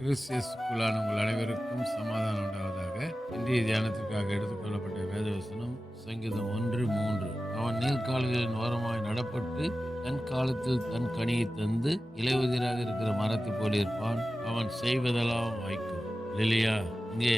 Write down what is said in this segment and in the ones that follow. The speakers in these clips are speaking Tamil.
கிறிஸ்தியஸுக்குள்ளான உங்கள் அனைவருக்கும் சமாதானம் உண்டாவதாக. இன்றைய தியானத்திற்காக எடுத்துக்கொள்ளப்பட்ட வேதவசனம் சங்கீதம் ஒன்று மூன்று. அவன் நீர்க்கால்களின் ஓரமாய் நடப்பட்டு தன் காலத்தில் தன் கனியை தந்து இலையுதிராக இருக்கிற மரத்தை போல இருப்பான். அவன் செய்வதெல்லாம் வாய்க்கும். இல்லையா இங்கே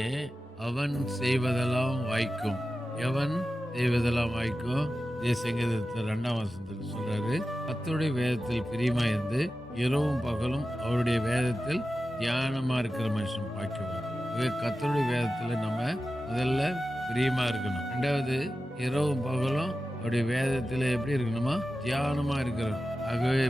அவன் செய்வதெல்லாம் வாய்க்கும். எவன் செய்வதெல்லாம் வாய்க்கும்? இதே சங்கீதத்தில் ரெண்டாம் வசனத்தில் சொல்றாரு பத்துடைய வேதத்தில் பிரியமா இருந்து இரவும் பகலும் அவருடைய வேதத்தில் தியானமாக இருக்கிற மனுஷன் பாக்கியவான். இது கத்தருடைய வேதத்தில் நம்ம முதல்ல பிரியமாக இருக்கணும். ரெண்டாவது இரவும் பகலும் அவருடைய வேதத்தில் எப்படி இருக்கணுமா? தியானமாக இருக்கிறோம். ஆகவே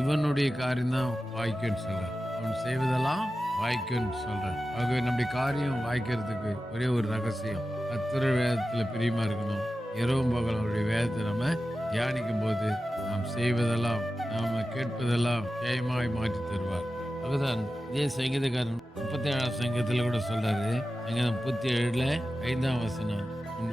இவனுடைய காரியம்தான் வாய்க்கும்னு வாய்க்குன்னு அவன் செய்வதெல்லாம் வாய்க்குன்னு சொல்றான் ஆகவே நம்முடைய காரியம் வாய்க்கிறதுக்கு ஒரே ஒரு ரகசியம். கத்திர வேதத்தில் பிரியமா இருக்கணும். இரவும் பகலும் அவருடைய வேதத்தை நம்ம தியானிக்கும் போது நாம் செய்வதெல்லாம் நாம் கேட்பதெல்லாம் ஜெயமாய் மாற்றி தருவார். அதுதான் இதே சங்கீதக்காரன் முப்பத்தி ஏழாம் சங்கீதத்தில் கூட சொல்றாரு. சங்கீதம் முப்பத்தி ஏழுல ஐந்தாம் வசனம் உன்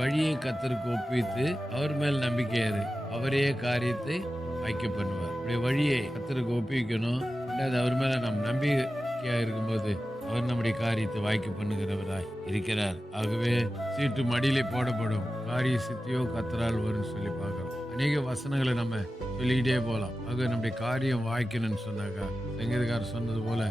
வழியை கத்தருக்கு ஒப்பித்து அவர் மேல் நம்பிக்கையாரு அவரே காரியத்தை வைக்க பண்ணுவார் இப்படி வழியை கத்தருக்கு ஒப்பிக்கணும் ரெண்டாவது அவர் மேல நாம் நம்பிக்கையா இருக்கும்போது அவர் நம்முடைய காரியத்தை வாய்க்க பண்ணுகிறவராய் இருக்கிறார். ஆகவே சீட்டு மடியிலே போடப்படும். காரிய சித்தியோ கத்தரால் வரும்னு சொல்லி பார்க்கலாம் அநேக வசனங்களை நம்ம சொல்லிக்கிட்டே போகலாம். ஆக நம்முடைய காரியம் வாய்க்கணும்னு சொன்னாக்கா சங்கீதக்காரர் சொன்னது போல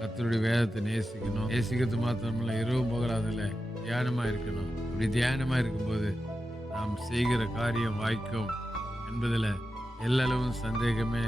கத்தருடைய வேதத்தை நேசிக்கணும். நேசிக்கிறது மாத்திரமல்ல இரவும் போகலாதில்ல தியானமாக இருக்கணும். அப்படி தியானமாக இருக்கும்போது நாம் செய்கிற காரியம் வாய்க்கும் என்பதில் எல்லளவும் சந்தேகமே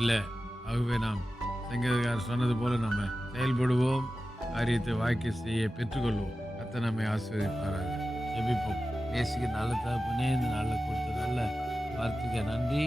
இல்லை. ஆகவே நாம் சங்கீதக்காரர் சொன்னது போல நம்ம செயல்படுவோம். காரியத்தை வாய்க்க செய்ய பெற்றுக்கொள்வோம். அத்தை நம்மை ஆசீர்வதிப்பாராங்க ஜெபிப்போம். நேசிக்க நல்ல தகப்பனே இந்த நாளில் கொடுத்த நல்ல வார்த்தைக்கு நன்றி.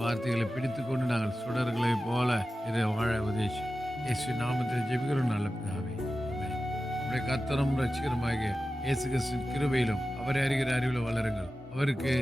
வார்த்தைகளை பிடித்துக்கொண்டு நாங்கள் சுடர்களை போல இதை வாழ உதேசி இயேசு நாமத்தில் ஜெபிக்கிறோம் நல்ல பிதாவே. நம்முடைய கத்தரும் ரட்சிகரமாகிய இயேசு கிறிஸ்து கிருபையிலும் அவரை அறிகிற அறிவில் வளருங்கள். அவருக்கு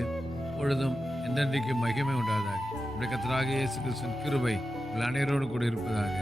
பொழுதும் என்றென்றைக்கு மகிமை உண்டாதாக நம்முடைய கத்தராக இயேசு கிறிஸ்து கிருபை உங்கள் அனைவரோடு கூட இருப்பதாக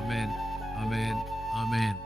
அமேன் அமேன் அமேன்